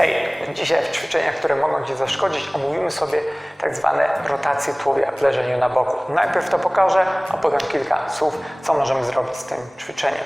Hej, dzisiaj w ćwiczeniach, które mogą Ci zaszkodzić, omówimy sobie tak zwane rotacje tułowia w leżeniu na boku. Najpierw to pokażę, a potem kilka słów, co możemy zrobić z tym ćwiczeniem.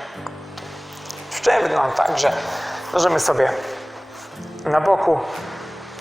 Ćwiczenie wygląda tak, że leżymy sobie na boku,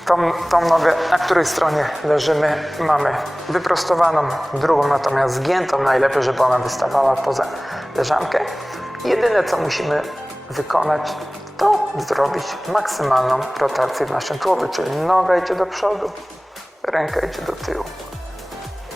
tą, tą nogę, na której stronie leżymy, mamy wyprostowaną, drugą natomiast zgiętą, najlepiej, żeby ona wystawała poza leżankę. Jedyne, co musimy wykonać, zrobić maksymalną rotację w naszym tułowiu, czyli noga idzie do przodu, ręka idzie do tyłu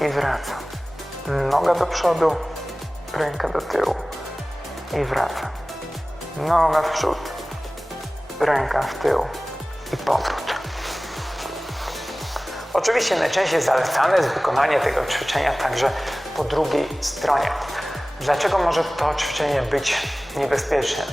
i wraca. Noga do przodu, ręka do tyłu i wraca. Noga w przód, ręka w tył i powrót. Oczywiście najczęściej zalecane jest wykonanie tego ćwiczenia także po drugiej stronie. Dlaczego może to ćwiczenie być niebezpieczne?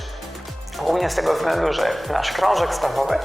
Głównie z tego względu, że nasz krążek stawowy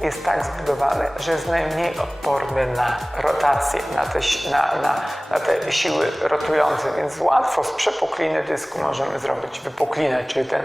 jest tak zbudowany, że jest najmniej odporny na rotację, na te, na, na, na te siły rotujące, więc łatwo z przepukliny dysku możemy zrobić wypuklinę, czyli ten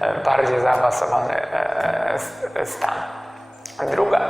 e, bardziej zaawansowany e, s- stan. Druga,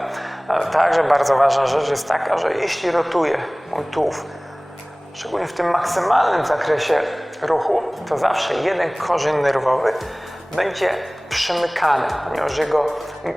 e, także bardzo ważna rzecz jest taka, że jeśli rotuje mój tułów, szczególnie w tym maksymalnym zakresie ruchu, to zawsze jeden korzeń nerwowy będzie przymykany, ponieważ jego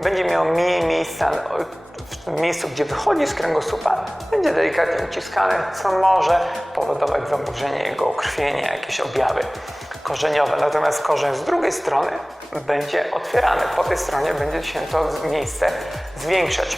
będzie miał mniej miejsca w miejscu, gdzie wychodzi z kręgosłupa, będzie delikatnie uciskany, co może powodować zaburzenie jego ukrwienia, jakieś objawy korzeniowe. Natomiast korzeń z drugiej strony będzie otwierany. Po tej stronie będzie się to miejsce zwiększać.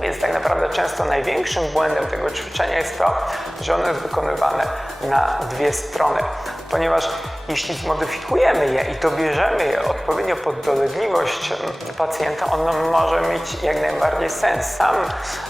Więc tak naprawdę często największym błędem tego ćwiczenia jest to, że ono jest wykonywane na dwie strony. Ponieważ jeśli zmodyfikujemy je i dobierzemy je odpowiednio pod dolegliwość mm, pacjenta, ono może mieć jak najbardziej sens. Sam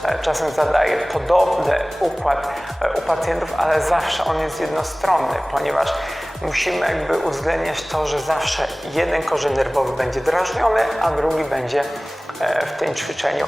e, czasem zadaję podobny układ e, u pacjentów, ale zawsze on jest jednostronny, ponieważ musimy jakby uwzględniać to, że zawsze jeden korzeń nerwowy będzie drażniony, a drugi będzie e, w tym ćwiczeniu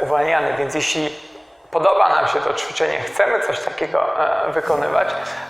uwalniany. Więc jeśli podoba nam się to ćwiczenie, chcemy coś takiego e, wykonywać,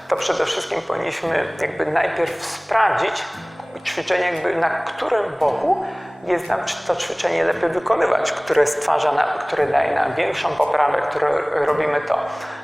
to przede wszystkim powinniśmy jakby najpierw sprawdzić ćwiczenie, jakby na którym boku jest nam to ćwiczenie lepiej wykonywać, które stwarza, nam, które daje nam większą poprawę, które robimy to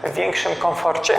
w większym komforcie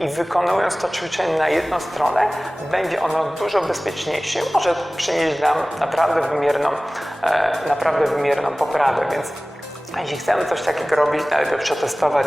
i wykonując to ćwiczenie na jedną stronę, będzie ono dużo bezpieczniejsze, może przynieść nam naprawdę wymierną, e, naprawdę wymierną poprawę, więc jeśli chcemy coś takiego robić, najlepiej przetestować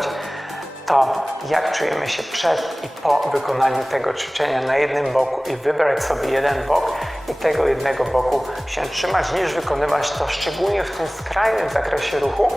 to, jak czujemy się przed i po wykonaniu tego ćwiczenia na jednym boku i wybrać sobie jeden bok i tego jednego boku się trzymać, niż wykonywać to szczególnie w tym skrajnym zakresie ruchu,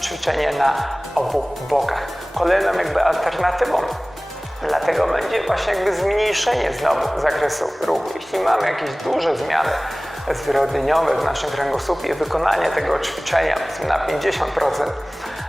ćwiczenie na obu bokach. Kolejną jakby alternatywą Dlatego będzie właśnie jakby zmniejszenie znowu zakresu ruchu. Jeśli mamy jakieś duże zmiany zwyrodnieniowe w naszym kręgosłupie, wykonanie tego ćwiczenia na 50%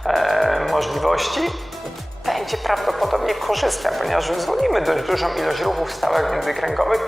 e, możliwości będzie prawdopodobnie korzystne, ponieważ wyzwolimy dość dużą ilość ruchów stałych międzykręgowych,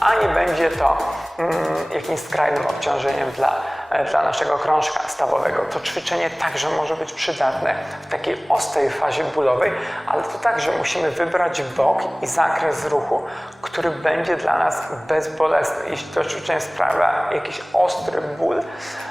a nie będzie to mm, jakimś skrajnym obciążeniem dla, dla naszego krążka stawowego. To ćwiczenie także może być przydatne w takiej ostrej fazie bólowej, ale to także musimy wybrać bok i zakres ruchu, który będzie dla nas bezbolesny. Jeśli to ćwiczenie sprawia jakiś ostry ból,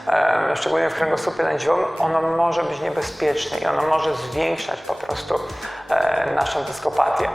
e, szczególnie w kręgosłupie lędźwiowym, ono może być niebezpieczne i ono może zwiększać po prostu e, naszą dyskopatię.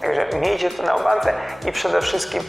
Także miejcie to na uwadze i przede wszystkim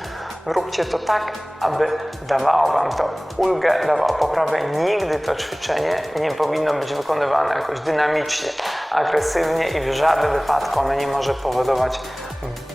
róbcie to tak, aby dawało Wam to ulgę, dawało poprawę. Nigdy to ćwiczenie nie powinno być wykonywane jakoś dynamicznie, agresywnie i w żadnym wypadku ono nie może powodować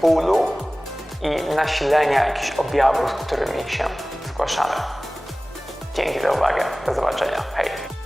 bólu i nasilenia jakichś objawów, z którymi się zgłaszamy. Dzięki za uwagę. Do zobaczenia. Hej!